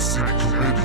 Jackson Committee.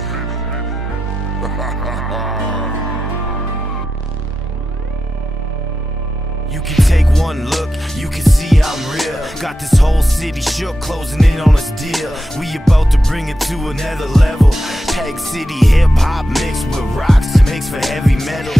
You can one look, you can see I'm real. Got this whole city shook, closing in on this deal. We about to bring it to another level. Tag City hip hop mixed with rocks, makes for heavy metal.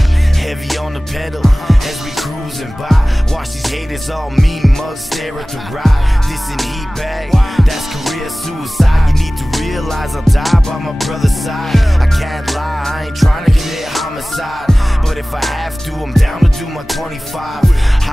Heavy on the pedal as we cruising by. Watch these haters all mean mugs stare at the ride. This in Heatbag, that's career suicide. You need to realize I'll die by my brother's side. I can't lie, I ain't trying to commit homicide. But if I have to, I'm down to do my 25.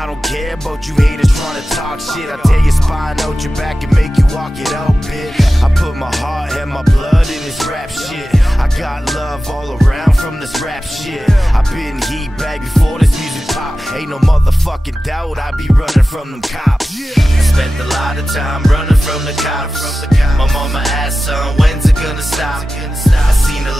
I don't care about you haters trying to talk shit. I tear your spine out your back and make you walk it out, bitch. I put my heart and my blood in this rap shit. I got love all around from this rap shit. I've been Heatbag before this music pop. Ain't no motherfucking doubt I be running from them cops. Spent a lot of time running from the cops. My mama asked, son, when's it gonna stop? I seen a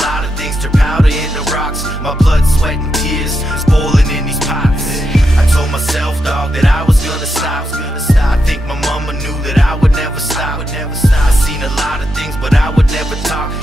lot of things turn powder into rocks. My blood, sweat, and tears is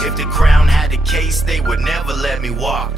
If the crown had the case, they would never let me walk.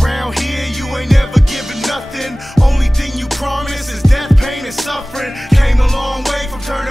Round here, you ain't never given nothing. Only thing you promise is death, pain, and suffering. Came a long way from turning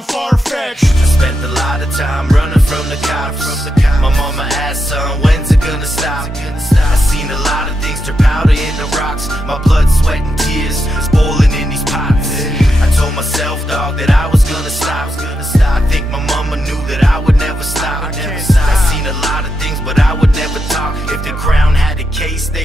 sound far fetched. I spent a lot of time running from the cops. My mama asked, son, when's it gonna stop? I seen a lot of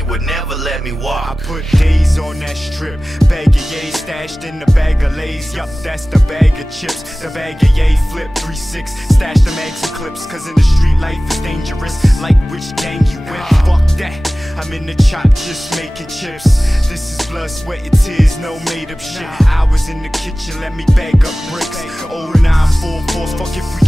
would never let me walk. I put days on that strip. Bag of yay stashed in the bag of lays. Yup, that's the bag of chips. The bag of yay flip 3-6. Stash the mags and clips. Cause in the street life is dangerous. Like which gang you with. Fuck that. I'm in the chop just making chips. This is blood, sweat, and tears. No made up shit. I was in the kitchen, let me bag up bricks. Oh, nine, full force. Fuck if we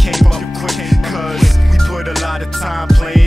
came up quick. Cause we put a lot of time playing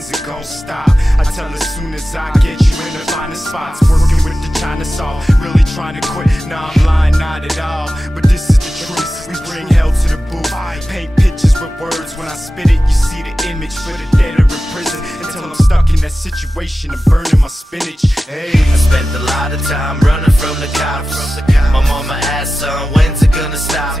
when's it gon' stop? I tell as soon as I get you in the finest spots. Working with the China saw. Really trying to quit. Nah, I'm lying, not at all. But this is the truth. We bring hell to the booth. I paint pictures with words. When I spit it, you see the image for the dead or in prison. Until I'm stuck in that situation of burning my spinach. Hey. I spent a lot of time running from the cops. My mama asked, son, when's it gonna stop?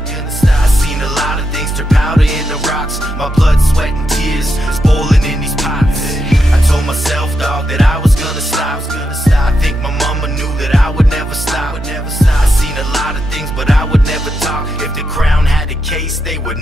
I seen a lot of things turn powder into rocks. My blood, sweat, and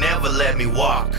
never let me walk.